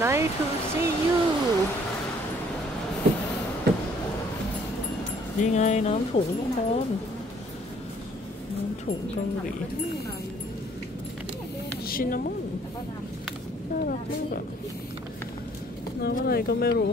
Nice to see you นี่ไงน้ำถุงทุกคนน้ำถุงเกาหลีชินามอนน่ารักมากอะน้ำอะไรก็ไม่รู้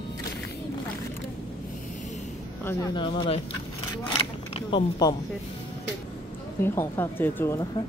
อันนี้น้ำอะไร ปอมปอมนี่ของฝากเจจูนะคะ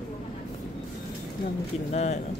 ยังกินได้นะ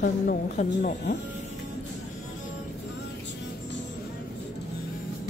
ขนมขนม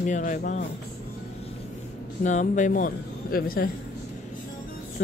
มีอะไรบ้าง น้ำใบหม่อนเออ ไม่ใช่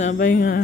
น้ำใบงา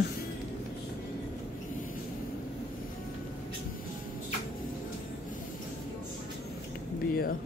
เบียร์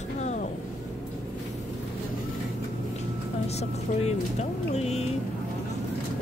ข้าวไอศครีมเกาหลี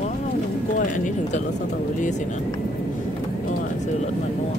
ว้าวน้ำกล้วย อันนี้ถึงจะรสสตรอเบอรี่สินะเมื่อวานซื้อรสมันม่วง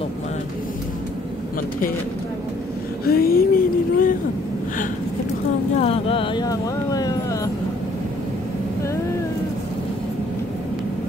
ลกมาก มันเทศเฮ้ย มีนี่ด้วยอะเป็นความอยากอะ อยากมากเลยอะ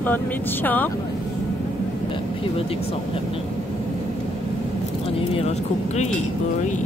รสมิดช็อกแบบพรีเบอร์ติกสองแถมหนึ่งอันนี้มีรสคุกกี้เบอร์รี่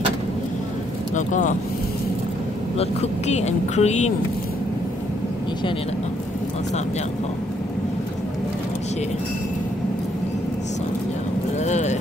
แล้วก็รสคุกกี้แอนด์ครีมมีแค่นี้แหละเอาสามอย่างพอโอเคสองเลย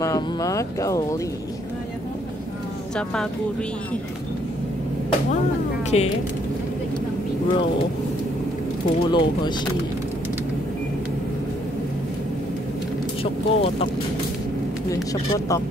มาม่าเกาหลีจาปากุรีว้าวเค้กโรลโฮโลเฮอร์ชี่ช็อกโกต็อกนี่ช็อกโกต็อก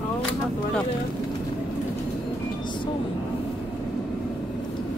เอาหักตัวครับเลยส้ม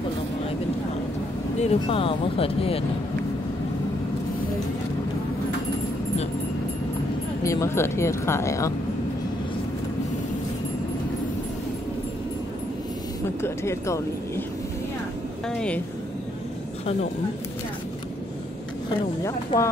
ผลไม้เป็นผักนี่หรือเปล่ามะเขือเทศนะเนี่ย มีมะเขือเทศขายอะมะเขือเทศเกาหลีใช่ขนม ขนมยักษ์วา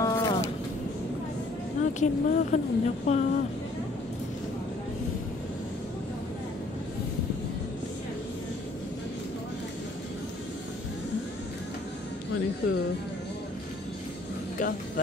น่ากินมากขนมยักษ์วาอันนี้คือกาแฟ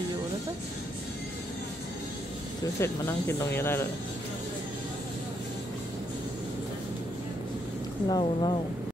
ีอยู่นะจ๊ะซื้อเสร็จมานั่งกินตรงนี้ได้เลยเล่าเล่า